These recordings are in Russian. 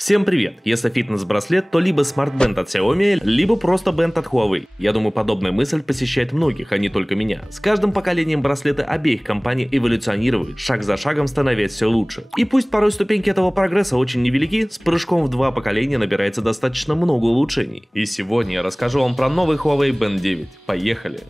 Всем привет! Если фитнес-браслет, то либо смарт-бенд от Xiaomi, либо просто бенд от Huawei. Я думаю, подобная мысль посещает многих, а не только меня. С каждым поколением браслеты обеих компаний эволюционируют, шаг за шагом становясь все лучше. И пусть порой ступеньки этого прогресса очень невелики, с прыжком в два поколения набирается достаточно много улучшений. И сегодня я расскажу вам про новый Huawei Band 9. Поехали!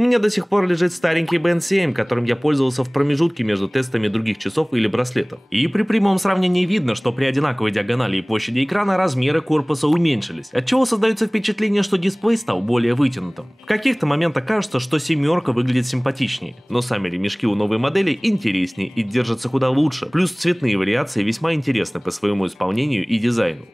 У меня до сих пор лежит старенький Band 7, которым я пользовался в промежутке между тестами других часов или браслетов. И при прямом сравнении видно, что при одинаковой диагонали и площади экрана размеры корпуса уменьшились, отчего создается впечатление, что дисплей стал более вытянутым. В каких-то моментах кажется, что семерка выглядит симпатичнее, но сами ремешки у новой модели интереснее и держатся куда лучше, плюс цветные вариации весьма интересны по своему исполнению и дизайну.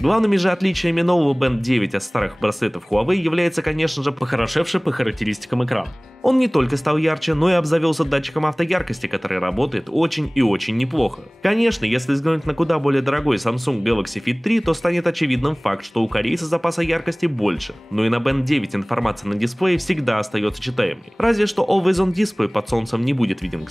Главными же отличиями нового Band 9 от старых браслетов Huawei является, конечно же, похорошевший по характеристикам экран. out. Он не только стал ярче, но и обзавелся датчиком автояркости, который работает очень и очень неплохо. Конечно, если взглянуть на куда более дорогой Samsung Galaxy Fit 3, то станет очевидным факт, что у корейца запаса яркости больше, но и на Band 9 информация на дисплее всегда остается читаемой. Разве что Always On Display под солнцем не будет виден, к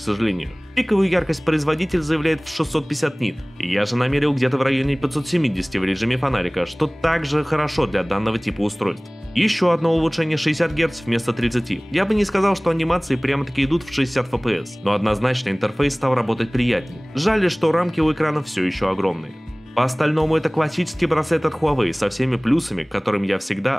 сожалению. Пиковую яркость производитель заявляет в 650 нит, я же намерил где-то в районе 570 в режиме фонарика, что также хорошо для данного типа устройств. Еще одно улучшение 60 Гц вместо 30. Я бы не сказал, что анимации прямо таки идут в 60 FPS, но однозначно интерфейс стал работать приятнее. Жаль, что рамки у экрана все еще огромные. По остальному это классический браслет от Huawei со всеми плюсами, к которым я всегда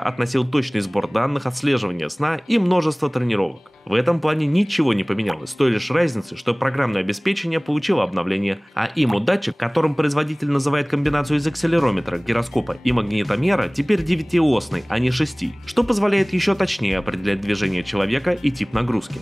относил точный сбор данных, отслеживание сна и множество тренировок. В этом плане ничего не поменялось, с той лишь разницей, что программное обеспечение получило обновление, а ему датчик, которым производитель называет комбинацию из акселерометра, гироскопа и магнитомера, теперь 9-осный, а не 6, что позволяет еще точнее определять движение человека и тип нагрузки.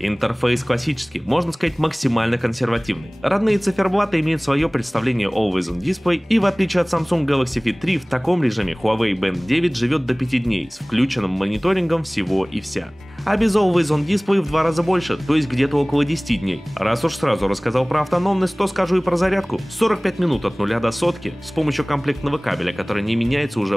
Интерфейс классический, можно сказать максимально консервативный. Родные циферблаты имеют свое представление Always On Display и в отличие от Samsung Galaxy Fit 3 в таком режиме Huawei Band 9 живет до 5 дней с включенным мониторингом всего и вся а без Always On Display в два раза больше, то есть где-то около 10 дней. Раз уж сразу рассказал про автономность, то скажу и про зарядку. 45 минут от нуля до сотки с помощью комплектного кабеля, который не меняется уже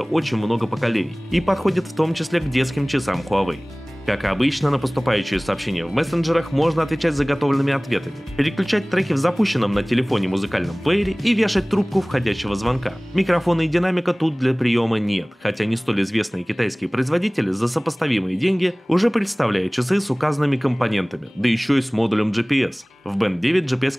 очень много поколений и подходит в том числе к детским часам Huawei. Как и обычно, на поступающие сообщения в мессенджерах можно отвечать заготовленными ответами, переключать треки в запущенном на телефоне музыкальном плеере и вешать трубку входящего звонка. Микрофона и динамика тут для приема нет, хотя не столь известные китайские производители за сопоставимые деньги уже представляют часы с указанными компонентами, да еще и с модулем GPS. В Band 9 GPS,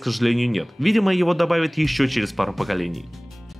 к сожалению, нет, видимо его добавят еще через пару поколений.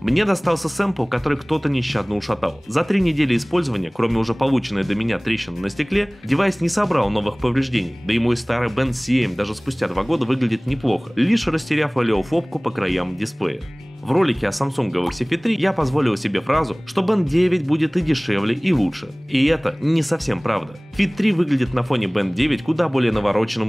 Мне достался сэмпл, который кто-то нещадно ушатал. За три недели использования, кроме уже полученной до меня трещины на стекле, девайс не собрал новых повреждений, да и мой старый Band 7 даже спустя два года выглядит неплохо, лишь растеряв олеофобку по краям дисплея. В ролике о Samsung Galaxy Fit 3 я позволил себе фразу, что Band 9 будет и дешевле, и лучше. И это не совсем правда. Fit 3 выглядит на фоне Band 9 куда более навороченным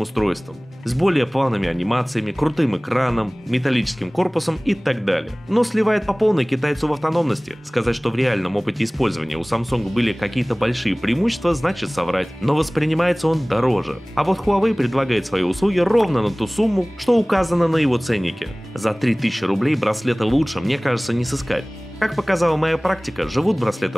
устройством, с более плавными анимациями, крутым экраном, металлическим корпусом и так далее. Но сливает по полной китайцу в автономности. Сказать, что в реальном опыте использования у Samsung были какие-то большие преимущества, значит соврать. Но воспринимается он дороже. А вот Huawei предлагает свои услуги ровно на ту сумму, что указано на его ценнике. За 3000 рублей браслета лучше, мне кажется, не сыскать. Как показала моя практика, живут браслеты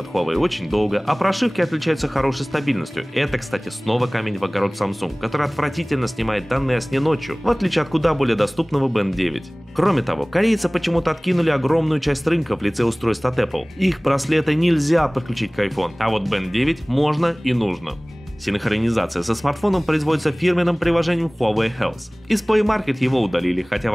от Huawei очень долго, а прошивки отличаются хорошей стабильностью. Это, кстати, снова камень в огород Samsung, который отвратительно снимает данные о сне ночью, в отличие от куда более доступного Band 9. Кроме того, корейцы почему-то откинули огромную часть рынка в лице устройств от Apple. Их браслеты нельзя подключить к iPhone, а вот Band 9 можно и нужно. Синхронизация со смартфоном производится фирменным приложением Huawei Health. Из Play Market его удалили, хотя в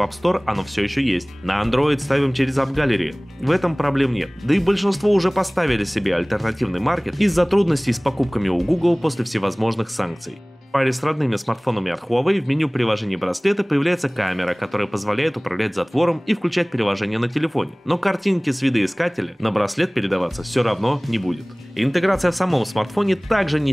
App Store оно все еще есть. На Android ставим через App Gallery. В этом проблем нет. Да и большинство уже поставили себе альтернативный маркет из-за трудностей с покупками у Google после всевозможных санкций паре с родными смартфонами от Huawei в меню приложения браслета появляется камера, которая позволяет управлять затвором и включать приложение на телефоне. Но картинки с видоискателя на браслет передаваться все равно не будет. Интеграция в самом смартфоне также не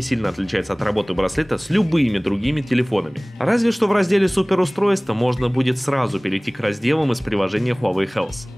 сильно отличается от работы браслета с любыми другими телефонами. Разве что в разделе суперустройства можно будет сразу перейти к разделам из приложения Huawei Health.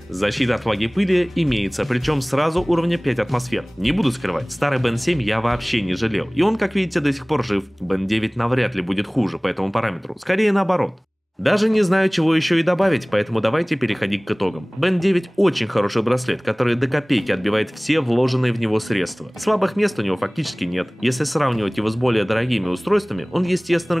Защита от влаги пыли имеется, причем сразу уровня 5 атмосфер. Не буду скрывать, старый Бен 7 я вообще не жалел, и он, как видите, до сих пор жив. Бен 9 навряд ли будет хуже по этому параметру, скорее наоборот. Даже не знаю, чего еще и добавить, поэтому давайте переходить к итогам. Band 9 очень хороший браслет, который до копейки отбивает все вложенные в него средства. Слабых мест у него фактически нет. Если сравнивать его с более дорогими устройствами, он естественно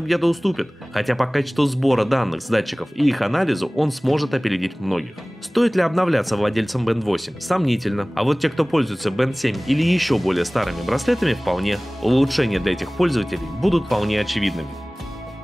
где-то уступит. Хотя по качеству сбора данных с датчиков и их анализу он сможет опередить многих. Стоит ли обновляться владельцам Band 8? Сомнительно. А вот те, кто пользуется Band 7 или еще более старыми браслетами, вполне. Улучшения для этих пользователей будут вполне очевидными.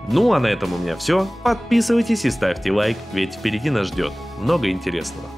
Ну а на этом у меня все. Подписывайтесь и ставьте лайк, ведь впереди нас ждет много интересного.